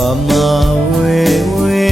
ရွာမှာဝဲဝဲ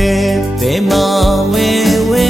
ဘယ်မှာဝဲဝဲ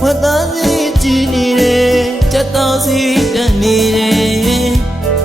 ဝတ်သားစီကြည်နေတယ်ကြက်တော်စီတက်နေတယ်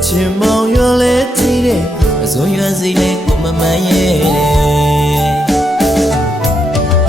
ချင်မောင်ရွာလဲကြည့်တယ်အစွန်ရွာစီနဲ့ကိုမမန်းရဲ့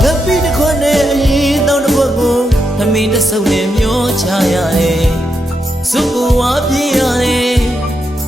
လက်ပြီးတစ်ခွက်နဲ့အရင်တောင်းတစ်ခွက်ကိုသမီးတစ်စုပ်နဲ့မျောချရတယ်စုပ်ကိုဝါပြရတယ်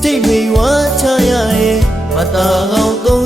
တိတ်မေဝါချရတယ်မတာကောင်ကုန်းစင်းတို့ရဲ့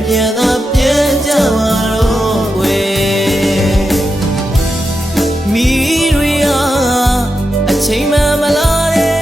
မြေပြန်သာပြန်ကြမှာတော့ကွယ်မိရီယာအချိန်မှမလာတဲ့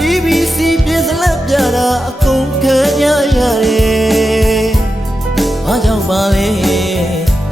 ABC ပြင်စလက်ပြတာအကုန်ခံရရတယ်။အားကြောင့်ပါလဲ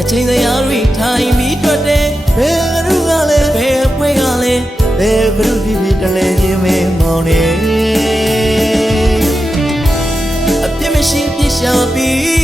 အချိန်စရာတွေထိုင်ပြီးထွက်တယ်ဘယ်ကလူကလဲဘယ်အပွဲကလဲဘယ်ကလူဖြစ်ဖြစ်တလဲချင်းမဲမောင်နေအပြ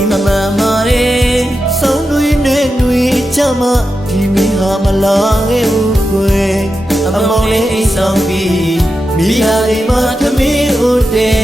မိုးမိမမမာတယ်ဆောင်းတွေနဲ့ຫນွေချမဒီမီဟာမလာခဲ့ဘူးကွယ်အမောင်လေးအိမ်ဆောင်ပြီးမိဟာဒီမှာသမီးဦးတယ်